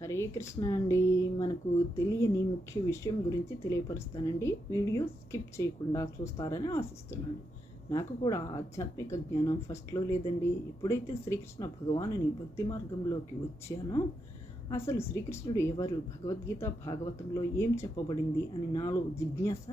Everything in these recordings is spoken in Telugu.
హరే కృష్ణ అండి. మనకు తెలియని ముఖ్య విషయం గురించి తెలియపరుస్తానండి. వీడియో స్కిప్ చేయకుండా చూస్తారని ఆశిస్తున్నాను. నాకు కూడా ఆధ్యాత్మిక జ్ఞానం ఫస్ట్లో లేదండి. ఎప్పుడైతే శ్రీకృష్ణ భగవానుని భక్తి మార్గంలోకి వచ్చానో అసలు శ్రీకృష్ణుడు ఎవరు? భగవద్గీత భాగవతంలో ఏం చెప్పబడింది అని నాలో జిజ్ఞాస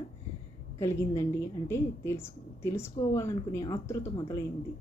కలిగిందండి. అంటే తెలుసు తెలుసుకోవాలనుకునే ఆతృత మొదలైంది.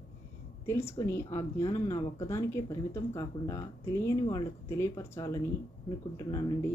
తెలుసుకుని ఆ జ్ఞానం నా ఒక్కదానికే పరిమితం కాకుండా తెలియని వాళ్ళకు తెలియపరచాలని అనుకుంటున్నానండి.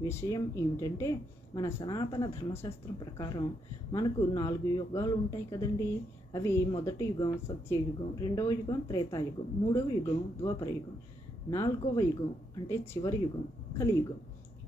విషయం ఏమిటంటే మన సనాతన ధర్మశాస్త్రం ప్రకారం మనకు నాలుగు యుగాలు ఉంటాయి కదండి. అవి మొదటి యుగం సత్యయుగం రెండవ యుగం త్రేతాయుగం మూడవ యుగం ద్వాపర యుగం నాలుగవ యుగం అంటే చివరి యుగం కలియుగం.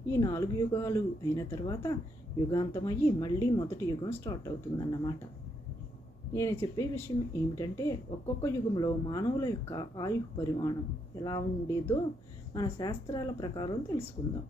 ఈ నాలుగు యుగాలు అయిన తర్వాత యుగాంతమయ్యి మళ్ళీ మొదటి యుగం స్టార్ట్ అవుతుందన్నమాట. నేను చెప్పే విషయం ఏమిటంటే ఒక్కొక్క యుగంలో మానవుల యొక్క ఆయు పరిమాణం ఎలా ఉండేదో మన శాస్త్రాల ప్రకారం తెలుసుకుందాం.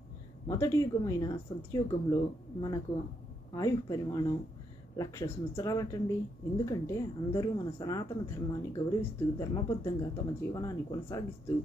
మొదటి యుగమైన సత్యయుగంలో మనకు ఆయు పరిమాణం లక్ష సంవత్సరాలటండి. ఎందుకంటే అందరూ మన సనాతన ధర్మాన్ని గౌరవిస్తూ ధర్మబద్ధంగా తమ జీవనాన్ని కొనసాగిస్తూ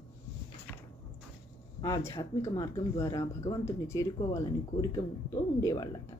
ఆధ్యాత్మిక మార్గం ద్వారా భగవంతుడిని చేరుకోవాలని కోరికతో ఉండేవాళ్ళట.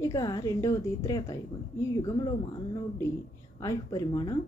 ఇక రెండవది త్రేతాయుగం. ఈ యుగంలో మానవుడి ఆయు పరిమాణం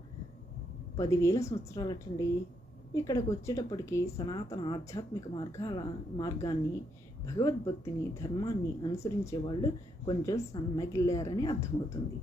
పదివేల సంవత్సరాలటండి. ఇక్కడికి వచ్చేటప్పటికి సనాతన ఆధ్యాత్మిక మార్గాల మార్గాన్ని భగవద్భక్తిని ధర్మాన్ని అనుసరించే వాళ్ళు కొంచెం సన్నగిల్లారని అర్థమవుతుంది.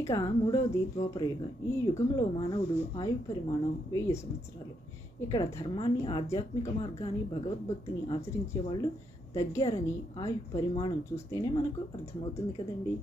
ఇక మూడవది ద్వాపరయుగం. ఈ యుగంలో మానవుడు ఆయు పరిమాణం వెయ్యి సంవత్సరాలు. ఇక్కడ ధర్మాన్ని ఆధ్యాత్మిక మార్గాన్ని భగవద్భక్తిని ఆచరించే వాళ్ళు తగ్గారని ఆయు పరిమాణం చూస్తేనే మనకు అర్థమవుతుంది కదండి.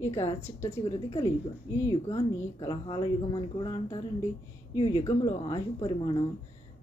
ఇక చిట్ట చివరిది కలియుగం. ఈ యుగాన్ని కలహాల యుగం అని కూడా అంటారండి. ఈ యుగంలో ఆయు పరిమాణం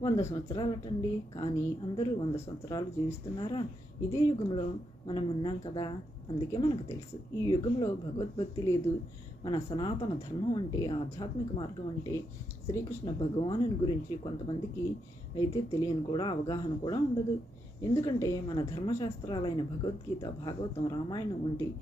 వంద సంవత్సరాలటండి. కానీ అందరూ వంద సంవత్సరాలు జీవిస్తున్నారా? ఇదే యుగంలో మనం ఉన్నాం కదా? అందుకే మనకు తెలుసు. ఈ యుగంలో భగవద్భక్తి లేదు. మన సనాతన ధర్మం అంటే ఆధ్యాత్మిక మార్గం అంటే శ్రీకృష్ణ భగవాను గురించి కొంతమందికి అయితే తెలియని కూడా అవగాహన కూడా ఉండదు. ఎందుకంటే మన ధర్మశాస్త్రాలైన భగవద్గీత భాగవతం రామాయణం వంటి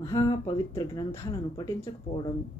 మహాపవిత్ర గ్రంథాలను పఠించకపోవడం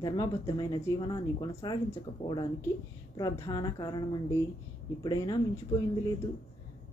ధర్మబద్ధమైన జీవనాన్ని కొనసాగించకపోవడానికి ప్రధాన కారణమండి. ఇప్పుడైనా మించిపోయింది లేదు.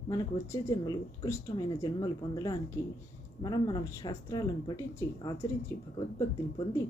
మనకు వచ్చే జన్మలు ఉత్కృష్టమైన జన్మలు పొందడానికి మనం మన శాస్త్రాలను పఠించి ఆచరించి భగవద్భక్తిని పొంది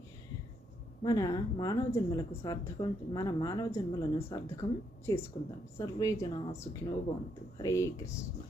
మన మానవ జన్మలకు సార్థకం మన మానవ జన్మలను సార్థకం చేసుకుందాం. సర్వే జన సుఖినో భవంతు. హరే కృష్ణ.